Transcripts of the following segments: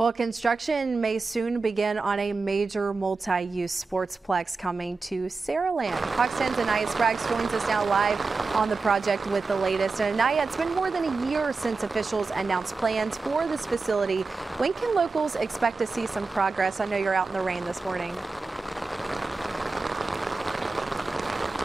Well, construction may soon begin on a major multi-use sportsplex coming to Saraland. Fox 10's Anaya Spraggs joins us now live on the project with the latest. And Anaya, it's been more than a year since officials announced plans for this facility. When can locals expect to see some progress? I know you're out in the rain this morning.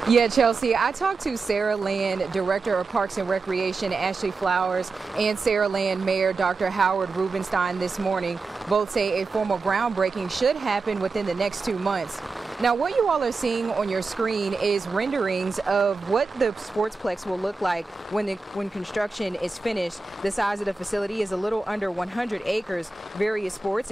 Yeah, Chelsea, I talked to Saraland Director of Parks and Recreation Ashley Flowers and Saraland Mayor Dr. Howard Rubenstein this morning. Both say a formal groundbreaking should happen within the next two months. Now, what you all are seeing on your screen is renderings of what the sportsplex will look like when the when construction is finished. The size of the facility is a little under 100 acres. Various sports,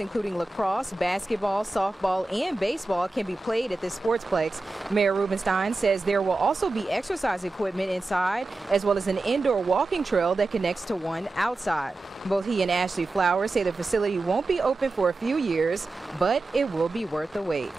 including lacrosse, basketball, softball, and baseball, can be played at this sportsplex. Mayor Rubenstein says there will also be exercise equipment inside, as well as an indoor walking trail that connects to one outside. Both he and Ashley Flowers say the facility won't be open for a few years, but it will be worth the wait.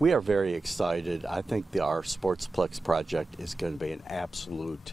We are very excited. I think the, our Sportsplex project is going to be an absolute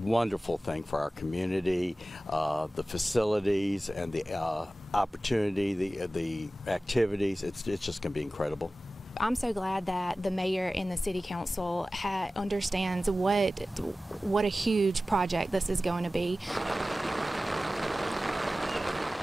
wonderful thing for our community, uh, the facilities and the uh, opportunity, the, the activities. It's, it's just going to be incredible. I'm so glad that the mayor and the city council understands what what a huge project this is going to be.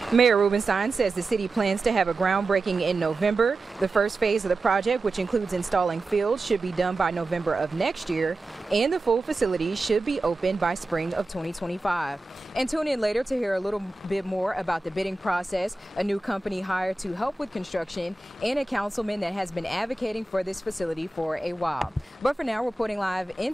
Mayor Rubenstein says the city plans to have a groundbreaking in November. The first phase of the project, which includes installing fields, should be done by November of next year, and the full facility should be open by spring of 2025. And tune in later to hear a little bit more about the bidding process, a new company hired to help with construction, and a councilman that has been advocating for this facility for a while. But for now, reporting live in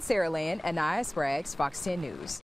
Saraland, Anaya Spraggs, Fox 10 News.